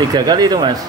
Tiga kali itu mas?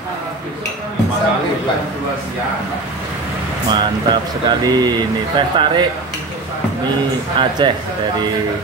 Mantap sekali ini teh tarik mie Aceh dari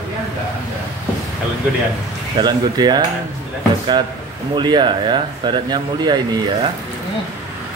Jalan Godean. Jalan Godean dekat Mulia ya, baratnya Mulia ini ya.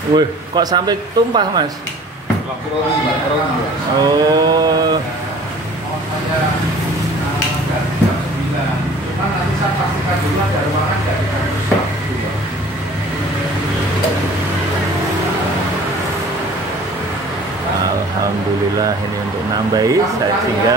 Wih, kok sampai tumpah mas? Oh, nggak Alhamdulillah ini untuk nambahi saya sehingga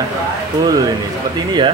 full ini seperti ini ya.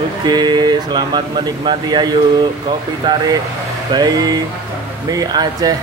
Oke, selamat menikmati ayo kopi tarik bayi mie Aceh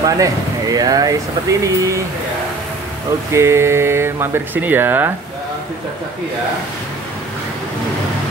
maneh ya seperti ini. Oke, mampir ke sini ya. ya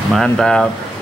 Mantap.